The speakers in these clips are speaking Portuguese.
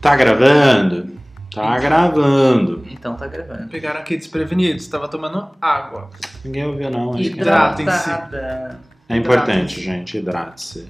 Tá gravando? Tá gravando. Então tá gravando. Pegaram aqui desprevenidos, tava tomando água. Ninguém ouviu, não. Hidratem-se. É importante, gente. Hidrate-se.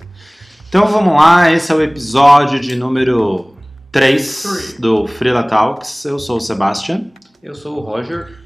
Então vamos lá. Esse é o episódio de número 3 Three. do Freela Talks. Eu sou o Sebastian. Eu sou o Roger.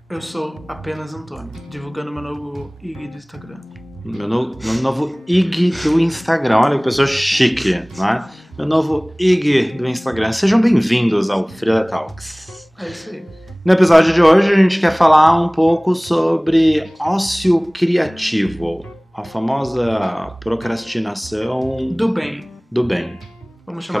Eu sou apenas Antônio, divulgando meu novo IG do Instagram. Meu, no- meu novo IG do Instagram. Olha que pessoa chique, não é? Meu novo IG do Instagram. Sejam bem-vindos ao Freela Talks. É isso aí. No episódio de hoje a gente quer falar um pouco sobre ócio criativo, a famosa procrastinação Do bem. do bem. Vamos chamar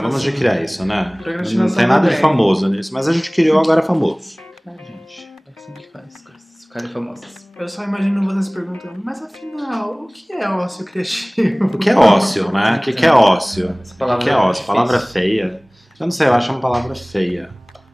Acabamos de assim. criar isso, né? Não tem nada de famoso nisso, mas a gente criou agora famoso. Ah, gente, é assim que faz as coisas. Ficarem famosas. Eu só imagino vocês perguntando, mas afinal, o que é ócio criativo? O que é ócio, né? O que, que é ócio? Essa O palavra que é ócio? difícil. Palavra feia. Eu não sei, eu acho uma palavra feia,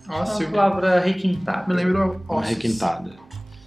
É uma Ócio. palavra requintada. Me lembra uma ócio. requintada.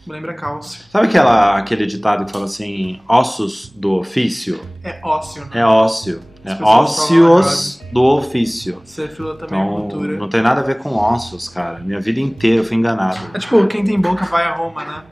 Me lembra cálcio. Sabe aquela, aquele ditado que fala assim, ossos do ofício? É ócio, né? É ócio. É ócios do ofício. Ser fila também é Então, cultura. não tem nada a ver com ossos, cara. Minha vida inteira eu fui enganado. É tipo, quem tem boca vai a Roma, né?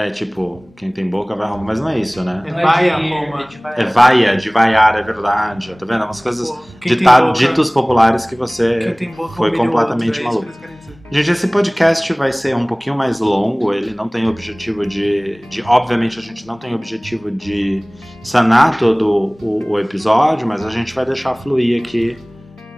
É tipo, quem tem boca vai arrumar, mas não é isso, né? É vai de a ir, Roma. é É vaia, de vaiar, é verdade. Tá vendo? É umas coisas, Pô, quem tem dita- boca- ditos populares que você... foi completamente outro, é maluco. dizer. Gente, esse podcast vai ser um pouquinho mais longo, ele não tem objetivo de... de obviamente a gente não tem objetivo de sanar todo o, o episódio, mas a gente vai deixar fluir aqui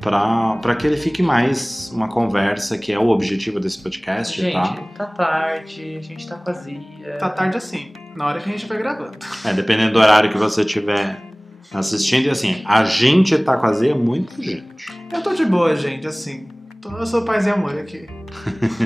pra, pra que ele fique mais uma conversa, que é o objetivo desse podcast, Gente, tá? tá tarde, a gente tá vazia. Tá tarde assim, na hora que a gente vai gravando. É, dependendo do horário que você estiver assistindo. E assim, a gente tá quase é muita gente. Eu tô de boa, gente, assim. Tô- Eu sou paz e amor aqui.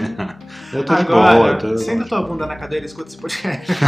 Eu tô de Agora, boa. eu Tô... senta tua bunda na cadeira e escuta esse podcast.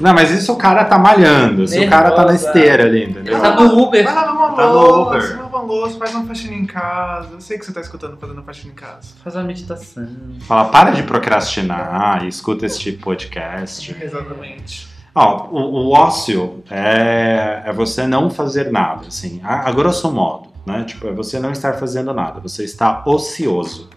Não, mas isso o cara tá malhando. Se o cara tá na esteira ali, entendeu? Tá no Uber. Vai lavar uma Tá no louça, Uber. lava uma louça, faz uma faxina em casa. Eu sei que você tá escutando fazendo faxina em casa. Faz uma meditação. Fala, para de procrastinar e escuta este podcast. Exatamente. Ó, o, o ócio é, é você não fazer nada, assim, a, a grosso modo, né? Tipo, é você não estar fazendo nada, você está ocioso.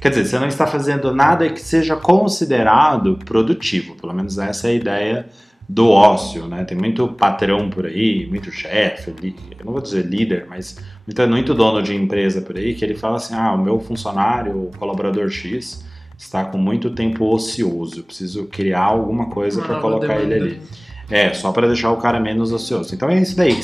Quer dizer, você não está fazendo nada que seja considerado produtivo, pelo menos essa é a ideia do ócio, né? Tem muito patrão por aí, muito chefe, eu não vou dizer líder, mas muito, muito dono de empresa por aí que ele fala assim: ah, o meu funcionário, o colaborador X, está com muito tempo ocioso, preciso criar alguma coisa para colocar ele demanda. ali. É, só para deixar o cara menos ocioso. Então é isso daí que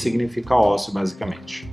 significa ócio, basicamente.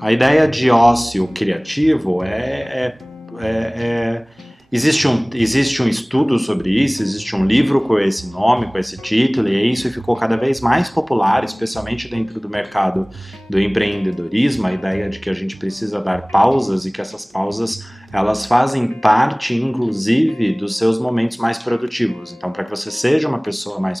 A ideia de ócio criativo é. é, é- é- existe, um, existe um estudo sobre isso, existe um livro com esse nome, com esse título, e isso ficou cada vez mais popular, especialmente dentro do mercado do empreendedorismo, a ideia de que a gente precisa dar pausas e que essas pausas elas fazem parte, inclusive, dos seus momentos mais produtivos. Então, para que você seja uma pessoa mais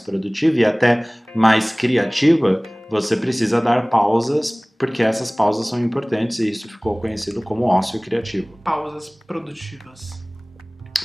produtiva e até mais criativa, você precisa dar pausas, porque essas pausas são importantes e isso ficou conhecido como ócio criativo. Pausas produtivas.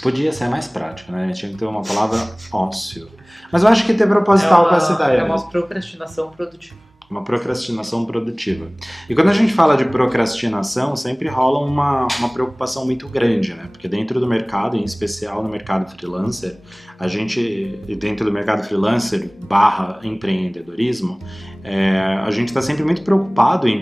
Podia ser mais prático, né? Tinha que ter uma palavra ócio. Mas eu acho que ter proposital é com essa ideia. É mesmo. uma procrastinação produtiva. Uma procrastinação produtiva. E quando a gente fala de procrastinação, sempre rola uma, uma preocupação muito grande, né? Porque dentro do mercado, em especial no mercado freelancer, a gente, dentro do mercado freelancer barra empreendedorismo, é, a gente está sempre muito preocupado em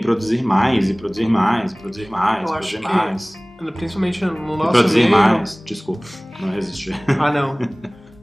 produzir mais, e produzir mais, e produzir mais, e produzir que mais. Principalmente no E nosso produzir meio. mais. Desculpa, não resisti. Ah, não.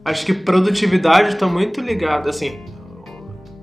Acho que produtividade tá muito ligada, assim,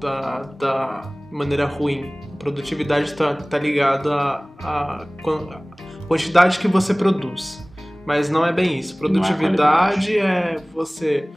da, da maneira ruim. Produtividade tá, tá ligada à à quan- à quantidade que você produz. Mas não é bem isso. É Produtividade é, você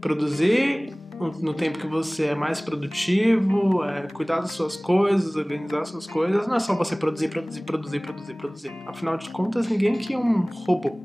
produzir no- tempo que você é mais produtivo, é cuidar das suas coisas, organizar as suas coisas. Não é só você produzir, produzir, produzir, produzir, produzir. Afinal de contas, ninguém aqui é um robô.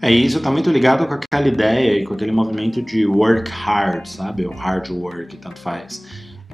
É, isso tá muito ligado com aquela ideia e com aquele movimento de work hard, sabe? O hard work, tanto faz.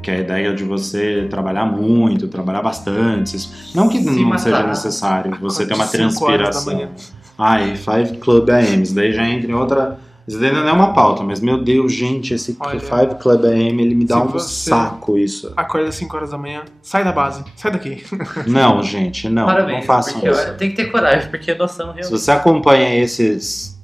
Que é a ideia de você trabalhar muito, trabalhar bastante. Não que Se não matar. seja necessário você ter uma transpiração. Ai, Five Club AMs, daí já entra em outra, Isso daí não é uma pauta, mas meu Deus, gente, esse Olha, Five Club AM, ele me dá se um saco isso. Acorda às 5 horas da manhã, sai da base, sai daqui. Não, gente, não, Parabéns, não façam isso. tem que ter coragem, porque noção Se realmente. você acompanha esses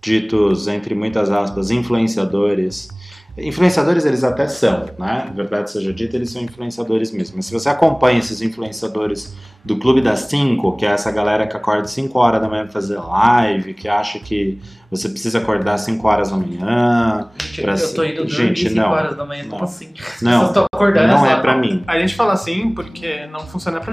ditos, entre muitas aspas, influenciadores, influenciadores eles até são, né? Verdade seja dita, eles são influenciadores mesmo. Mas se você acompanha esses influenciadores do Clube das 5, que é essa galera que acorda 5 horas da manhã pra fazer live, que acha que você precisa acordar 5 horas da manhã. Gente, pra eu tô indo dormir gente, 5 não. horas da manhã, Não. como assim? As Não, não é pra mim. A gente fala assim porque não funciona pra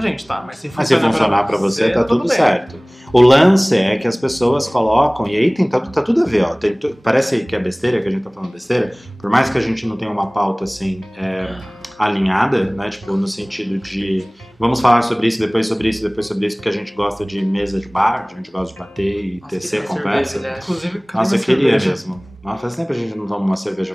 gente, tá? Mas se Mas se funciona funcionar pra você, tá tudo bem. certo. O lance é que as pessoas colocam, e aí tem, tá, tá tudo a ver, ó. Tem tu- parece que é besteira, que a gente tá falando besteira, por mais que a gente não tenha uma pauta assim é, alinhada, né? Tipo, no sentido de vamos falar sobre isso, depois sobre isso, depois sobre isso, porque a gente gosta de mesa de bar, a gente gosta de bater e Nossa, tecer que conversa. cerveja, né? Inclusive, Nossa, eu queria cerveja? mesmo. Nossa, faz tempo que a gente não toma uma cerveja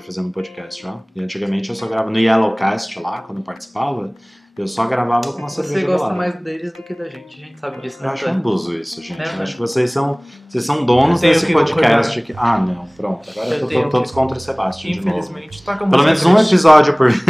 fazendo um podcast, ó. E antigamente eu só gravava no Yellowcast lá, quando eu participava, eu só gravava com uma cerveja Você gosta gelada. mais deles do que da gente, a gente sabe disso, né? Eu acho um abuso isso, gente. É, eu né? acho que vocês são, vocês são donos desse que podcast. aqui. Ah, não, pronto. Agora Eu eu tô, tenho tô que- todos contra o Sebastião de novo. Infelizmente, toca Pelo música menos um episódio por.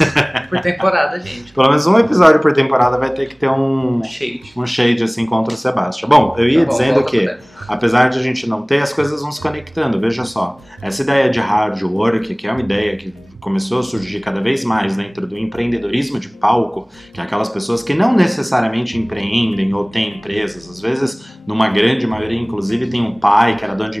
Por temporada, gente. Pelo menos um episódio por temporada vai ter que ter um. Shade. Um shade assim contra o Sebastião. Bom, eu ia Tá bom, dizendo que, apesar de a gente não ter, as coisas vão se conectando. Veja só, essa ideia de hard work, que é uma ideia que começou a surgir cada vez mais dentro do empreendedorismo de palco, que é aquelas pessoas que não necessariamente empreendem ou têm empresas, às vezes, numa grande maioria, inclusive, tem um pai que era dono de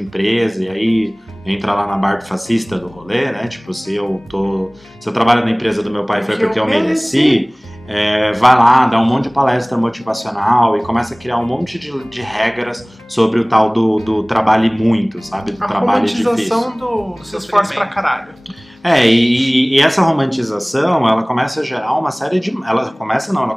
empresa e aí entra lá na barba fascista do rolê, né? Tipo, se eu tô. Se eu trabalho na empresa do meu pai foi porque eu mereci. é, vai lá, dá um monte de palestra motivacional e começa a criar um monte de, de regras sobre o tal do, do trabalhe muito, sabe? Do A trabalho difícil. do, do seu esforço pra caralho. É, e, e essa romantização, ela começa a gerar uma série de. Ela começa, não, ela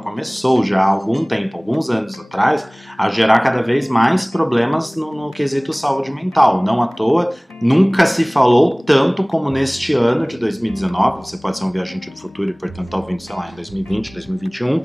começou já há algum tempo, alguns anos atrás, a gerar cada vez mais problemas no, no quesito saúde mental. Não à toa, nunca se falou tanto como neste ano de 2019. Você pode ser um viajante do futuro e, portanto, tá ouvindo, sei lá, em 2020, 2021.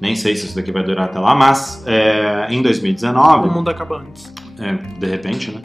Nem sei se isso daqui vai durar até lá, mas é, em O 2019, mundo acaba antes. É, de repente, né?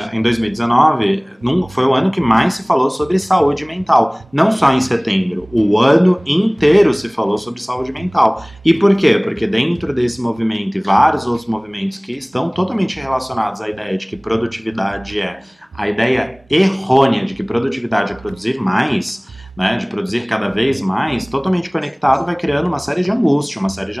É, em 2019, num- foi o ano que mais se falou sobre saúde mental. Não só em setembro, o ano inteiro se falou sobre saúde mental. E por quê? Porque dentro desse movimento e vários outros movimentos que estão totalmente relacionados à ideia de que produtividade é a ideia errônea de que produtividade é produzir mais. Né, de produzir cada vez mais, totalmente conectado, vai criando uma série de angústia, uma série de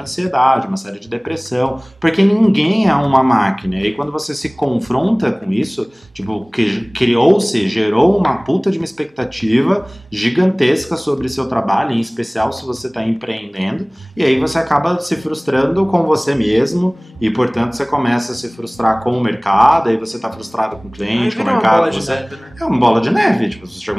ansiedade, uma série de depressão, porque ninguém é uma máquina. E quando você se confronta com isso, Tipo, que criou-se, gerou uma puta de uma expectativa gigantesca sobre seu trabalho, em especial se você está empreendendo, e aí você acaba se frustrando com você mesmo, e portanto você começa a se frustrar com o mercado, aí você está frustrado com o Aí cliente, com o mercado. você... neve, né? É uma bola de neve, tipo, chega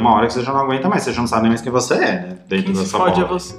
uma hora que você já não aguenta mais, você já não sabe nem mais quem você é, né? Dentro Quem dessa fode é você.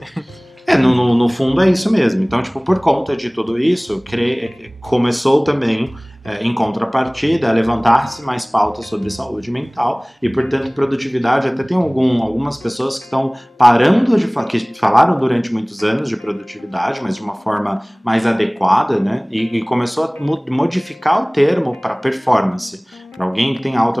É, no, no, no fundo é isso mesmo. Então, tipo, por conta de tudo isso, cre- começou também, é, em contrapartida, a levantar-se mais pautas sobre saúde mental e, portanto, produtividade. Até tem algum, algumas pessoas que estão parando de falar, que falaram durante muitos anos de produtividade, mas de uma forma mais adequada, né? E, e começou a mo- modificar o termo para performance, para alguém que tem alta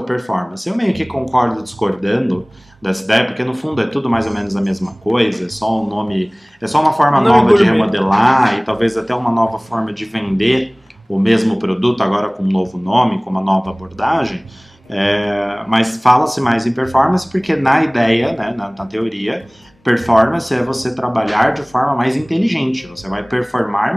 performance. Eu meio que concordo discordando dessa ideia, porque no fundo é tudo mais ou menos a mesma coisa, é só um nome, é só uma forma Nome nova de gourmet. remodelar e talvez até uma nova forma de vender o mesmo produto, agora com um novo nome, com uma nova abordagem. É, mas fala-se mais em performance porque na ideia, né, na, na teoria, performance é você trabalhar de forma mais inteligente. Você vai performar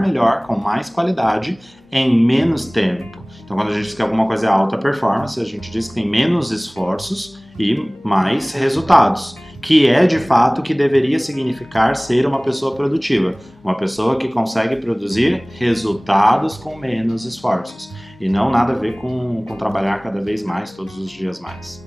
melhor, com mais qualidade, em menos tempo. Então, quando a gente diz que alguma coisa é alta performance, a gente diz que tem menos esforços e mais resultados. Que é de fato o que deveria significar ser uma pessoa produtiva. Uma pessoa que consegue produzir resultados com menos esforços. E não nada a ver com, com trabalhar cada vez mais, todos os dias mais.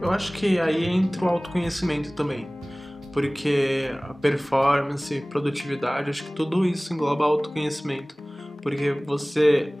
Eu acho que aí entra o autoconhecimento também. Porque a performance, produtividade, acho que tudo isso engloba autoconhecimento. Porque você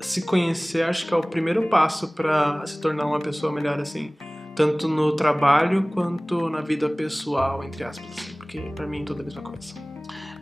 se conhecer, acho que é o primeiro passo para se tornar uma pessoa melhor, assim. Tanto no trabalho quanto na vida pessoal, entre aspas. porque pra mim tudo é a mesma coisa.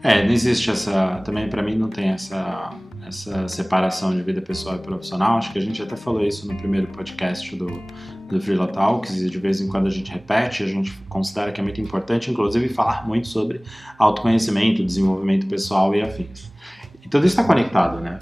É, não existe essa. Também pra mim não tem essa, essa separação de vida pessoal e profissional. Acho que a gente até falou isso no primeiro podcast do, do Freela Talks e de vez em quando a gente repete, a gente considera que é muito importante, inclusive, falar muito sobre autoconhecimento, desenvolvimento pessoal e afins. E tudo isso está conectado, né?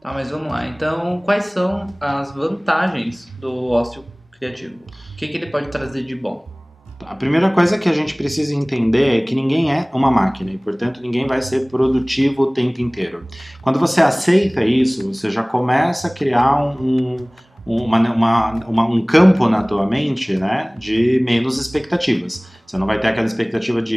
Tá, mas vamos lá. Então, quais são as vantagens do ócio criativo? O que, que ele pode trazer de bom? A primeira coisa que a gente precisa entender é que ninguém é uma máquina e, portanto, ninguém vai ser produtivo o tempo inteiro. Quando você aceita isso, você já começa a criar um, uma, uma, uma, um campo na tua mente né, de menos expectativas. Você não vai ter aquela expectativa de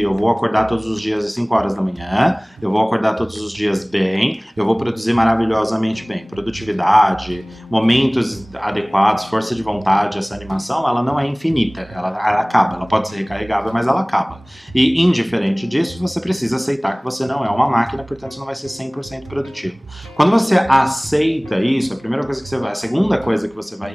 eu vou acordar todos os dias às 5 horas da manhã, eu vou acordar todos os dias bem, eu vou produzir maravilhosamente bem. Produtividade, momentos adequados, força de vontade, essa animação, ela não é infinita, ela, ela acaba, ela pode ser recarregável, mas ela acaba. E indiferente disso, você precisa aceitar que você não é uma máquina, portanto você não vai ser 100% produtivo. Quando você aceita isso, a primeira coisa que você vai, a segunda coisa que você vai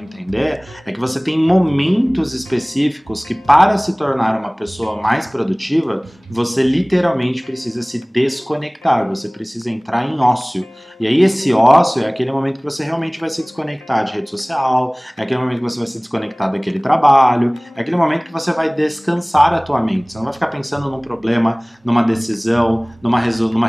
entender é que você tem momentos específicos que para se tornar uma pessoa mais produtiva, você literalmente precisa se desconectar, você precisa entrar em ócio. E aí esse ócio é aquele momento que você realmente vai se desconectar de rede social, é aquele momento que você vai se desconectar daquele trabalho, é aquele momento que você vai descansar a tua mente. Você não vai ficar pensando num problema, numa decisão, numa, numa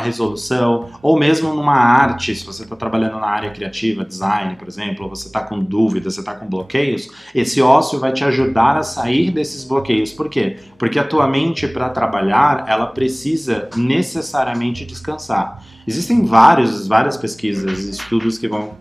resolução, ou mesmo numa arte, se você está trabalhando na área criativa, design, por exemplo, ou você está com dúvidas, você está com bloqueios, esse ócio vai te ajudar a sair desses bloqueios. Por quê? Porque a tua mente, para trabalhar, ela precisa necessariamente descansar. Existem vários, várias pesquisas, estudos que vão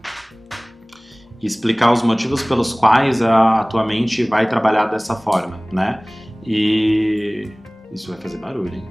explicar os motivos pelos quais a, a tua mente vai trabalhar dessa forma, né? E isso vai fazer barulho, hein?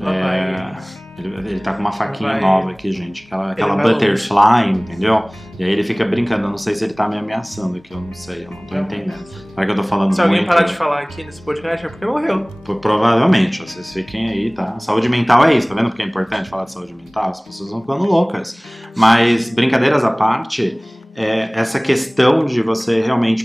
É... Ele, ele tá com uma faquinha vai. nova aqui, gente. Aquela, aquela butterfly, entendeu? E aí ele fica brincando. Eu não sei se ele tá me ameaçando aqui, eu não sei, eu não tô entendendo. Será que eu tô falando Se muito? alguém parar de falar aqui nesse podcast é porque morreu. Provavelmente, vocês fiquem aí, tá? Saúde mental é isso, tá vendo porque é importante falar de saúde mental? As pessoas vão ficando loucas. Mas, brincadeiras à parte, é, essa questão de você realmente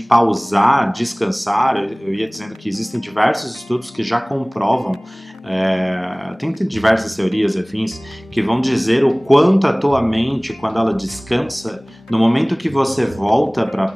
pausar, descansar, eu ia dizendo que existem diversos estudos que já comprovam é, tem diversas teorias afins que vão dizer o quanto a tua mente, quando ela descansa, no momento que você volta para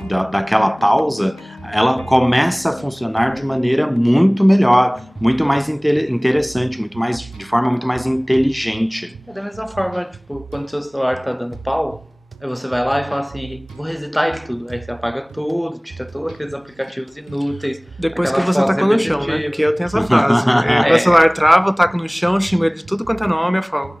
da, daquela pausa, ela começa a funcionar de maneira muito melhor, muito mais interessante, muito mais de forma muito mais inteligente. É da mesma forma, tipo, quando seu celular está dando pau, Aí você vai lá e fala assim, vou resetar isso tudo. Aí você apaga tudo, tira todos aqueles aplicativos inúteis. Depois que você tacou no chão, né? Porque eu tenho essa frase. é. Meu celular trava, eu taco no chão, xingo ele de tudo quanto é nome, eu falo,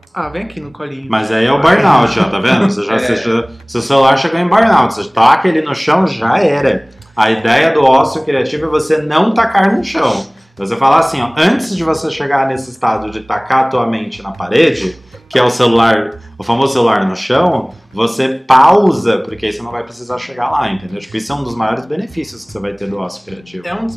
ah, vem aqui no colinho. Mas aí é o burnout, ó, tá vendo? Você já, é. você já, seu celular chegou em burnout, você taca ele no chão, já era. A ideia do ócio criativo é você não tacar no chão. Você falar assim, ó, antes de você chegar nesse estado de tacar a tua mente na parede, que é o celular, o famoso celular no chão, você pausa, porque aí você não vai precisar chegar lá, entendeu? Tipo, isso é um dos maiores benefícios que você vai ter do ócio criativo. É um dos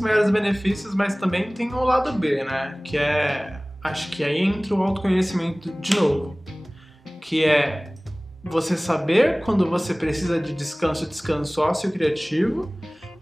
maiores benefícios, mas também tem o lado B, né? Que é. Acho que aí entra o autoconhecimento de novo. Que é você saber quando você precisa de descanso, descanso ócio criativo,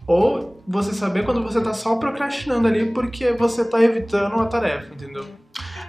ou você saber quando você tá só procrastinando ali porque você tá evitando uma tarefa, entendeu?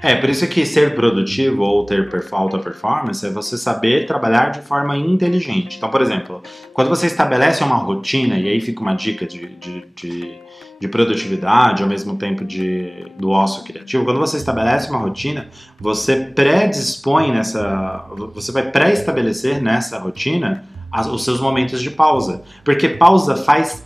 É, por isso que ser produtivo ou ter alta performance é você saber trabalhar de forma inteligente. Então, por exemplo, quando você estabelece uma rotina, e aí fica uma dica de, de, de, de produtividade, ao mesmo tempo de, do ócio criativo, quando você estabelece uma rotina, você predispõe nessa. Você vai pré-estabelecer nessa rotina as, os seus momentos de pausa. Porque pausa faz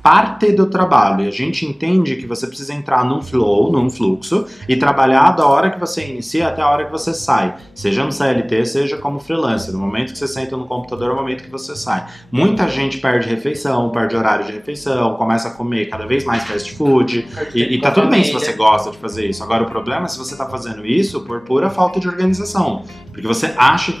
parte do trabalho. E a gente entende que você precisa entrar num flow, num fluxo, e trabalhar da hora que você inicia até a hora que você sai. Seja no CLT, seja como freelancer. No momento que você senta no computador é o momento que você sai. Muita gente perde refeição, perde horário de refeição, começa a comer cada vez mais fast food. E, e tá tudo bem se você gosta de fazer isso. Agora o problema é se você tá fazendo isso por pura falta de organização. Porque você acha que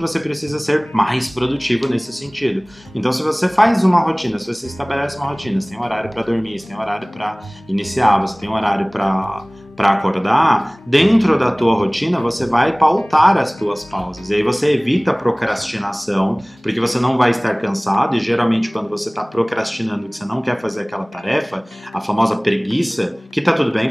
você precisa ser mais produtivo nesse sentido. Então, se você faz uma rotina, se você estabelece uma rotina, você tem horário para dormir, você tem horário para iniciar, você tem horário para para acordar, dentro da tua rotina você vai pautar as tuas pausas. E aí você evita a procrastinação, porque você não vai estar cansado e geralmente quando você está procrastinando que você não quer fazer aquela tarefa, a famosa preguiça, que tá tudo bem,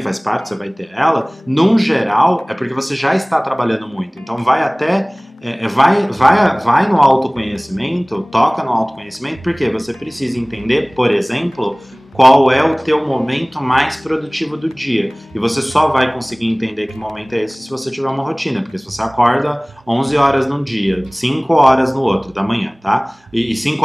faz parte, você vai ter ela, num geral é porque você já está trabalhando muito. Então vai até é, é, vai, vai, vai no autoconhecimento, toca no autoconhecimento, porque você precisa entender, por exemplo, qual é o teu momento mais produtivo do dia. E você só vai conseguir entender que momento é esse se você tiver uma rotina, porque se você acorda 11 horas num dia, 5 horas no outro da manhã, tá? E 5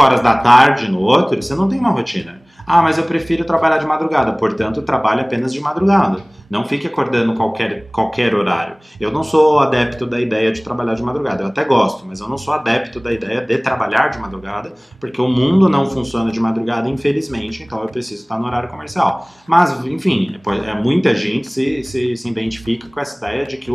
horas da tarde no outro, você não tem uma rotina. Ah, mas eu prefiro trabalhar de madrugada, portanto, trabalhe apenas de madrugada. Não fique acordando qualquer, qualquer horário. Eu não sou adepto da ideia de trabalhar de madrugada. Eu até gosto, mas eu não sou adepto da ideia de trabalhar de madrugada, porque o mundo não funciona de madrugada, infelizmente, então eu preciso estar no horário comercial. Mas, enfim, é, muita gente se, se, se identifica com essa ideia de que o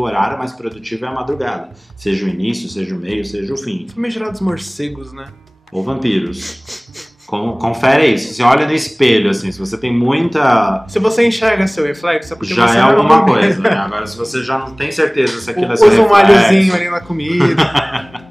horário mais produtivo é a madrugada. Seja o início, seja o meio, seja o fim. Famigerados morcegos, né? Ou vampiros. Confere isso. Se olha no espelho, assim, se você tem muita. Se você enxerga seu reflexo, é porque já você é alguma coisa. Né? Agora, se você já não tem certeza se aquilo é seu Usa um reflexo, alhozinho ali na comida.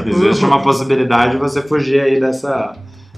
Existe uma possibilidade de você fugir aí dessa,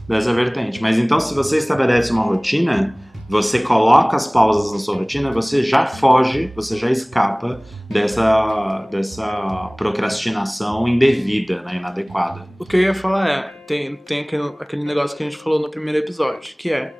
dessa vertente. Mas então, se você estabelece uma rotina, você coloca as pausas na sua rotina, você já foge, você já escapa dessa, dessa procrastinação indevida, né, inadequada. O que eu ia falar é, tem, tem aquele, aquele negócio que a gente falou no primeiro episódio, que é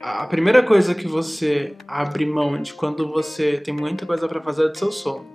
a primeira coisa que você abre mão de quando você tem muita coisa para fazer é do seu sono.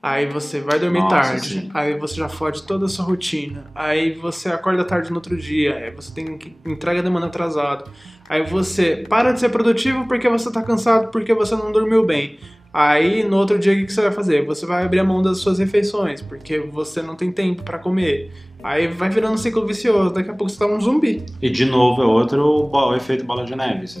Aí você vai dormir Nossa, tarde, sim. aí você já fode toda a sua rotina, aí você acorda tarde no outro dia, aí você tem entrega demanda atrasado, aí você para de ser produtivo porque você tá cansado, porque você não dormiu bem. Aí no outro dia o que que você vai fazer? Você vai abrir a mão das suas refeições, porque você não tem tempo para comer. Aí vai virando um ciclo vicioso, daqui a pouco você tá um zumbi. E de novo é outro o efeito bola de neve. Você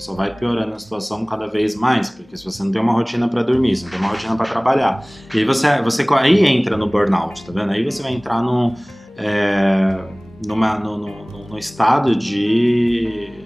só vai piorando a situação cada vez mais, porque se você não tem uma rotina para dormir, você não tem uma rotina para trabalhar, e aí você, você aí entra no burnout, tá vendo? Aí você vai entrar no, é, numa, no, no, no- estado de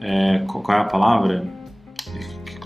é, qual é a palavra?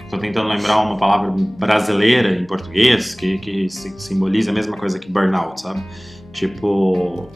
Tô tentando lembrar uma palavra brasileira em português que, que si- simboliza a mesma coisa que burnout, sabe? Tipo,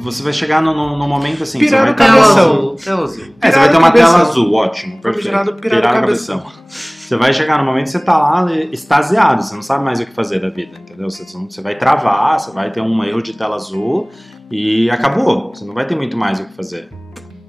você vai chegar no, no, no momento assim, Pirar você o vai Tela cabeção. azul, tela azul. é, você vai ter uma tela azul, ótimo, perfeito. Pirado- pirado Pirar o cabeção. Você vai chegar no momento que você tá lá extasiado, você não sabe mais o que fazer da vida, entendeu? Você, você vai travar, você vai ter um erro de tela azul e acabou. Você não vai ter muito mais o que fazer.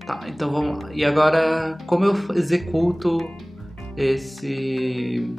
Tá, então vamos lá. E agora, como eu executo esse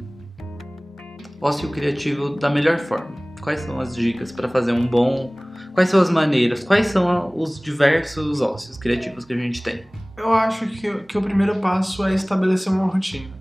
ócio criativo da melhor forma? Quais são as dicas para fazer um bom. Quais são as maneiras? Quais são os diversos ócios criativos que a gente tem? Eu acho que, que o primeiro passo é estabelecer uma rotina.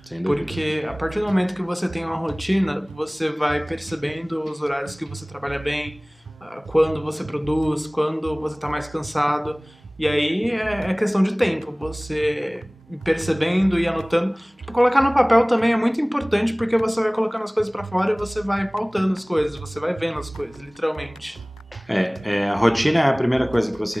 Sem dúvida. Porque a partir do momento que você tem uma rotina, você vai percebendo os horários que você trabalha bem, ah, quando você produz, quando você está mais cansado. E aí é é questão de tempo, você percebendo e anotando. Tipo, colocar no papel também é muito importante porque você vai colocando as coisas para fora e você vai pautando as coisas, você vai vendo as coisas, literalmente. É, é, a rotina é a primeira coisa que você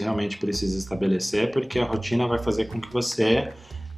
realmente precisa estabelecer, porque a rotina vai fazer com que você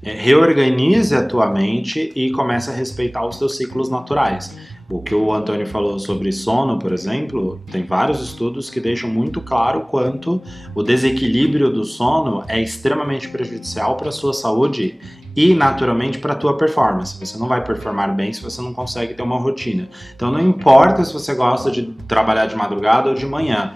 é, reorganize a tua mente e comece a respeitar os teus ciclos naturais. O que o Antônio falou sobre sono, por exemplo, tem vários estudos que deixam muito claro quanto o desequilíbrio do sono é extremamente prejudicial para a sua saúde e naturalmente para a tua performance. Você não vai performar bem se você não consegue ter uma rotina. Então não importa se você gosta de trabalhar de madrugada ou de manhã.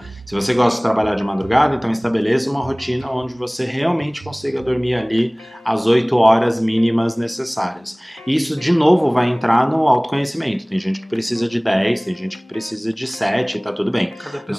Se você gosta de trabalhar de madrugada, então estabeleça uma rotina onde você realmente consiga dormir ali as 8 horas mínimas necessárias. Isso de novo vai entrar no autoconhecimento. Tem gente que precisa de 10, tem gente que precisa de 7, tá tudo bem.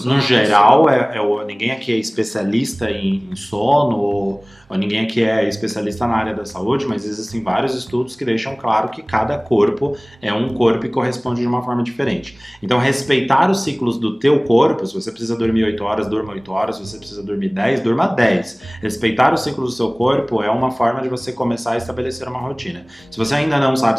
No geral, é, é ninguém aqui é especialista em, em sono, ou, ou ninguém aqui é especialista na área da saúde, mas existem vários estudos que deixam claro que cada corpo é um corpo e corresponde de uma forma diferente. Então, respeitar os ciclos do teu corpo, se você precisa dormir 8 horas, durma 8 horas, se você precisa dormir 10, durma 10. Respeitar os ciclos do seu corpo é uma forma de você começar a estabelecer uma rotina. Se você ainda não sabe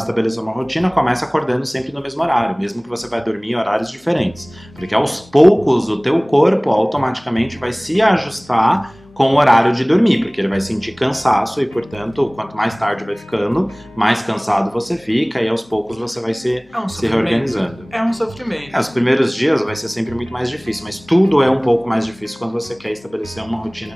estabelecer uma rotina, comece acordando sempre no mesmo horário, mesmo que você vai dormir em horários diferentes. Porque aos poucos o teu corpo automaticamente vai se ajustar com o horário de dormir, porque ele vai sentir cansaço e, portanto, quanto mais tarde vai ficando, mais cansado você fica e aos poucos você vai se, É um se reorganizando. É um sofrimento. É, os primeiros dias vai ser sempre muito mais difícil, mas tudo é um pouco mais difícil quando você quer estabelecer uma rotina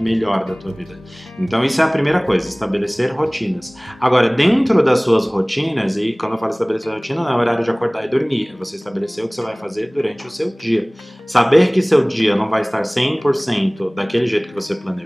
melhor da tua vida. Então isso é a primeira coisa, estabelecer rotinas. Agora, dentro das suas rotinas, e quando eu falo estabelecer rotina, não é horário de acordar e dormir, é você estabelecer o que você vai fazer durante o seu dia. Saber que seu dia não vai estar 100% daquele jeito que você planejou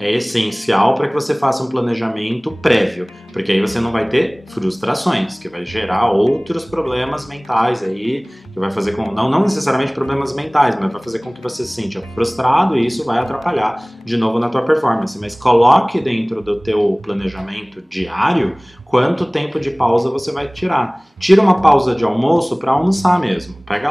é essencial para que você faça um planejamento prévio, porque aí você não vai ter frustrações, que vai gerar outros problemas mentais aí, que vai fazer com não não necessariamente problemas mentais, mas vai fazer com que você se sinta frustrado e isso vai atrapalhar de novo na tua performance. Mas coloque dentro do teu planejamento diário quanto tempo de pausa você vai tirar. Tira uma pausa de almoço para almoçar mesmo. Pega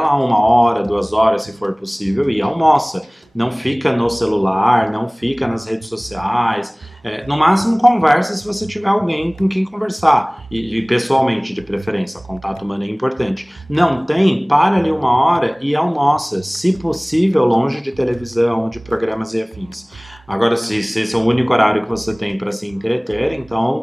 lá uma hora, duas horas, se for possível, e almoça. Não fica no celular, não fica nas redes sociais. É, no máximo, conversa se você tiver alguém com quem conversar. E, e pessoalmente, de preferência, contato humano é importante. Não tem? Para ali uma hora e almoça. Se possível, longe de televisão, de programas e afins. Agora, se, se esse é o único horário que você tem para se entreter, então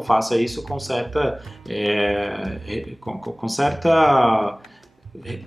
faça isso com certa, é, com, com- certa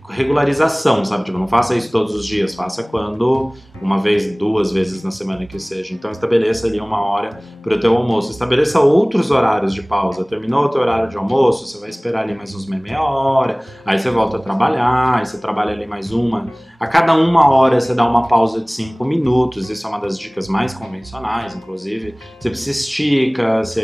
regularização, sabe? Tipo, não faça isso todos os dias, faça quando uma vez, duas vezes na semana que seja. Então estabeleça ali uma hora para o teu almoço. Estabeleça outros horários de pausa. Terminou o teu horário de almoço, você vai esperar ali mais uns meia hora, aí você volta a trabalhar, aí você trabalha ali mais uma. A cada uma hora você dá uma pausa de cinco minutos. Isso é uma das dicas mais convencionais, inclusive. Você se estica, você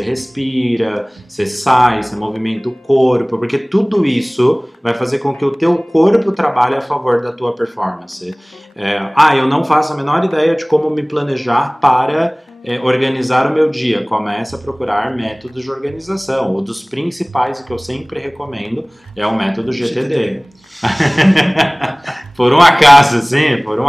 respira, você sai, você movimenta o corpo, porque tudo isso vai fazer com que o teu corpo trabalhe a favor da tua performance. É, ah, eu não faço a menor ideia de como me planejar para é, organizar o meu dia. Começa a procurar métodos de organização. O dos principais, que eu sempre recomendo, é o método GTD. por um acaso, sim, por um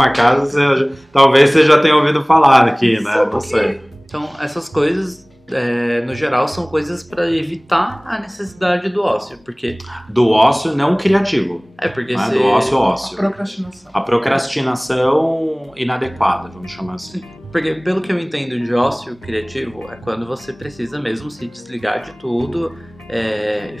acaso, você, talvez você já tenha ouvido falar aqui, né? Um Não sei. Então, essas coisas, é, no geral, são coisas para evitar a necessidade do ócio. Porque. Do ócio não criativo, É porque né? se. do ócio ócio. Procrastinação. A procrastinação inadequada, vamos chamar assim. Porque, pelo que eu entendo de ócio criativo, é quando você precisa mesmo se desligar de tudo é, e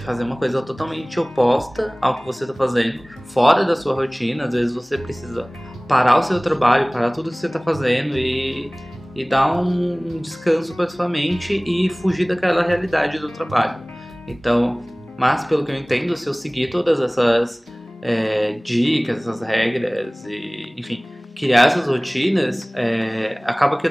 fazer uma coisa totalmente oposta ao que você está fazendo, fora da sua rotina. Às vezes você precisa parar o seu trabalho, parar tudo que você está fazendo e, e dar um, um descanso para sua mente e fugir daquela realidade do trabalho. Então, mas pelo que eu entendo, se eu seguir todas essas é, dicas, essas regras e, enfim, criar essas rotinas, é, acaba que eu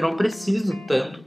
não preciso tanto.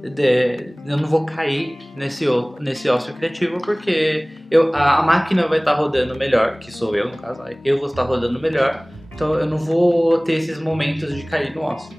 de- eu não vou cair nesse, nesse ócio criativo porque eu, a, a máquina vai estar rodando melhor, que sou eu no caso, eu vou estar rodando melhor, então eu não vou ter esses momentos de cair no ócio.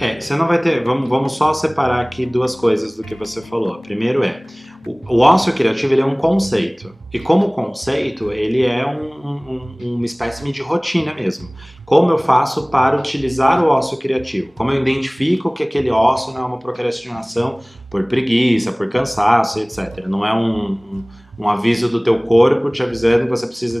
É, você não vai ter. Vamos, vamos só separar aqui duas coisas do que você falou. Primeiro é. O, o ócio criativo ele é um conceito. E como conceito, ele é um, um, um- uma espécie de rotina mesmo. Como eu faço para utilizar o ócio criativo? Como eu identifico que aquele ócio não é uma procrastinação por preguiça, por cansaço, etc. Não é um, um, um aviso do teu corpo te avisando que você precisa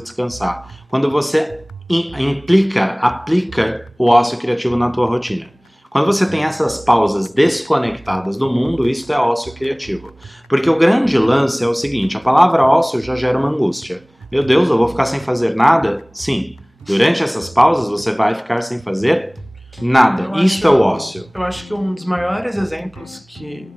descansar. Quando você implica, aplica o ócio criativo na tua rotina. Quando você tem essas pausas desconectadas do mundo, isso é ócio criativo. Porque o grande lance é o seguinte: a palavra ócio já gera uma angústia. Meu Deus, eu vou ficar sem fazer nada? Sim. Durante essas pausas você vai ficar sem fazer nada. Eu Isto é o ócio. Eu acho que um dos maiores exemplos que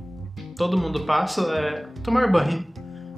todo mundo passa é tomar banho.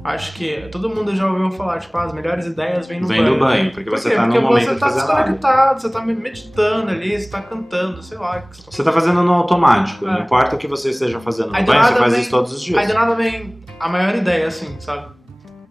Acho que todo mundo já ouviu falar, tipo, ah, as melhores ideias vêm no Vem banho. do banho, porque Por você tá Porque no momento você tá fazer nada. desconectado, você tá meditando ali, você tá cantando, sei lá. que você tá Você tá fazendo no automático. Não É. importa o que você esteja fazendo no Aí banho, você faz vem- isso todos os dias. Aí do nada vem a maior ideia, assim, sabe?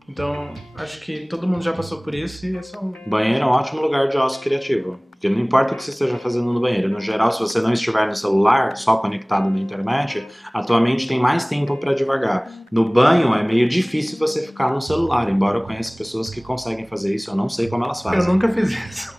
Então, acho que todo mundo já passou por isso e esse é um. Banheiro é um ótimo lugar de ócio criativo. Porque não importa o que você esteja fazendo no banheiro. No geral, se você não estiver no celular, só conectado na internet, a tua mente tem mais tempo para devagar. No banho é meio difícil você ficar no celular, embora eu conheça pessoas que conseguem fazer isso, eu não sei como elas Eu fazem. nunca fiz isso.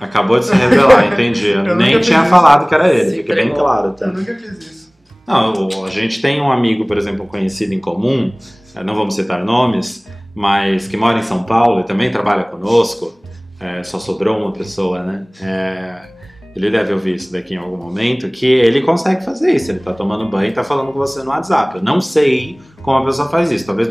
Acabou de se revelar, entendi. Eu Eu Nem tinha fiz falado que era ele, fica bem claro. Tá? Eu nunca fiz isso. Não, a gente tem um amigo, por exemplo, conhecido em comum, eh, não vamos citar nomes, mas que mora em São Paulo e também trabalha conosco. Eh, só sobrou uma pessoa, né? Eh, ele deve ouvir isso daqui em algum momento, que ele consegue fazer isso. Ele tá tomando banho e tá falando com você no WhatsApp. Eu não sei como a pessoa faz isso, talvez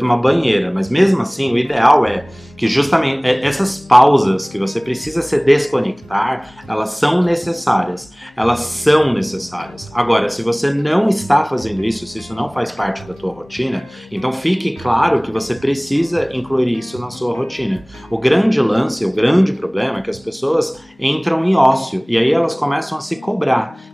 numa banheira, mas mesmo assim, o ideal é que justamente é, essas pausas que você precisa se desconectar, elas são necessárias. Elas são necessárias. Agora, se você não está fazendo isso, se isso não faz parte da tua rotina, então fique claro que você precisa incluir isso na sua rotina. O grande lance, o grande problema é que as pessoas entram em ócio e aí elas começam a se cobrar.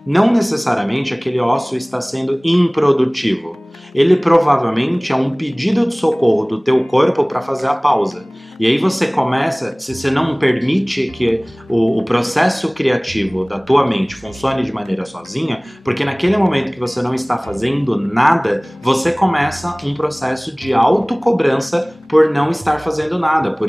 Não necessariamente aquele ócio está sendo improdutivo ele provavelmente é um pedido de socorro do teu corpo para fazer a pausa. E aí você começa, se você não permite que o, o, processo criativo da tua mente funcione de maneira sozinha, porque naquele momento que você não está fazendo nada, você começa um processo de autocobrança por não estar fazendo nada, por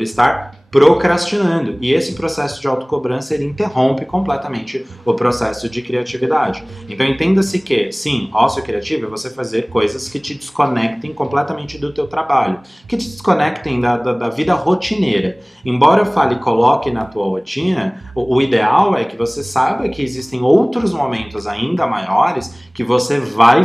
estar procrastinando. E esse processo de autocobrança ele interrompe completamente o processo de criatividade. Então entenda-se que, sim, ócio criativo é você fazer coisas que te desconectem completamente do teu trabalho, que te desconectem da, da, da vida rotineira. Embora eu fale coloque na tua rotina, o, o ideal é que você saiba que existem outros momentos ainda maiores que você vai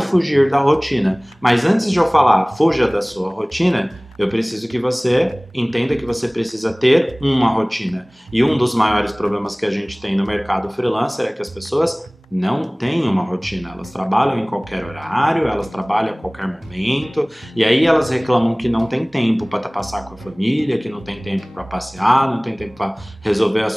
fugir da rotina. Mas antes de eu falar fuja da sua rotina, eu preciso que você entenda que você precisa ter uma rotina. E um dos maiores problemas que a gente tem no mercado freelancer é que as pessoas não têm uma rotina. Elas trabalham em qualquer horário, elas trabalham a qualquer momento, e aí elas reclamam que não tem tempo para passar com a família, que não tem tempo para passear, não tem tempo para resolver as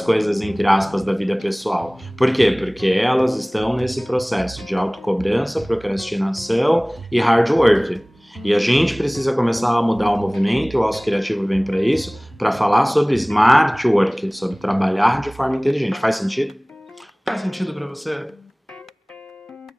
coisas entre aspas da vida pessoal. Por quê? Porque elas estão nesse processo de autocobrança, procrastinação e hard work. E a gente precisa começar a mudar o movimento, e o Alço Criativo vem para isso, para falar sobre smart work, sobre trabalhar de forma inteligente. Faz sentido? Faz sentido para você?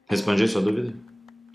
Respondi a sua dúvida?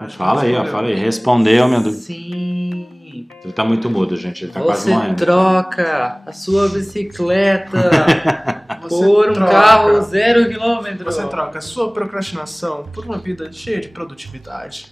fala aí, ó, fala aí. Respondeu minha dúvida. Sim. Ele tá muito mudo, gente. Ele tá você quase morrendo. troca a sua bicicleta Você por um troca. carro zero quilômetro. Você troca a sua procrastinação por uma vida cheia de produtividade.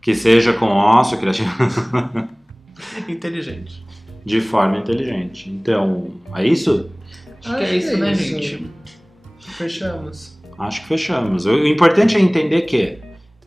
Que seja com ócio criativo Inteligente. de forma inteligente. Então, é isso? Acho que é isso, né, gente? Fechamos. Acho que fechamos. O importante é entender que,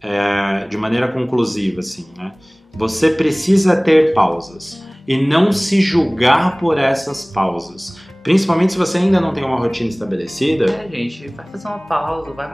é, de maneira conclusiva, assim, né? Você precisa ter pausas e não se julgar por essas pausas. Principalmente se você ainda não tem uma rotina estabelecida. É, gente, vai fazer uma pausa, vai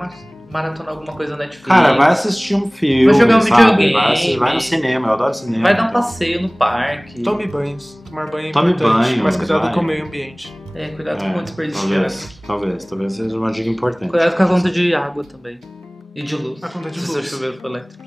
maratonar alguma coisa na Netflix. Cara, vai assistir um filme, Vai jogar um sabe? videogame. Vai, assi- vai no cinema, eu adoro cinema. Vai dar um passeio no parque. Tome banhos. Tomar banho é Tome importante. banho, mas cuidado vai. com o meio ambiente. É, cuidado É, com o desperdício de talvez, talvez, talvez seja uma dica importante. água. Cuidado com a conta de água também. E de luz. A conta de se luz. seu chuveiro for elétrico.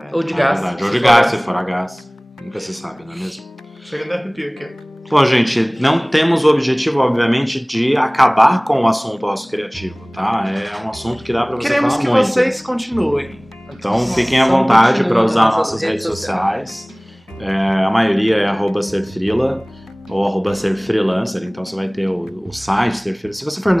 É. Ou de É gás. verdade, Ou de gás, se for a gás. Nunca se sabe, não é mesmo? Chega de arrepio aqui. Bom, gente, não temos o objetivo, obviamente, de acabar com o assunto ócio criativo, tá? É um assunto que dá pra você Queremos falar que muito. vocês continuem. Então fiquem à vontade para usar nossas redes sociais. É, a maioria é arroba serfrila ou arroba serfreelancer, então você vai ter o, o site serfreelancer. Se você for no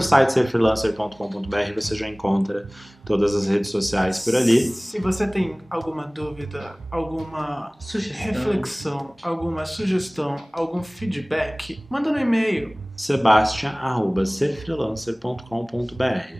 site serfreelancer.com.br, você já encontra todas as redes sociais por ali. Se você tem alguma dúvida, alguma Sugestão. reflexão, alguma sugestão, algum feedback, manda no e-mail. sebastian.serfreelancer.com.br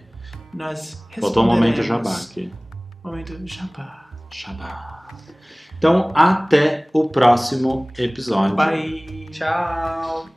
Nós Faltou um momento jabá aqui. Momento jabá. Jabá. Então, até o próximo episódio. Bye. Tchau.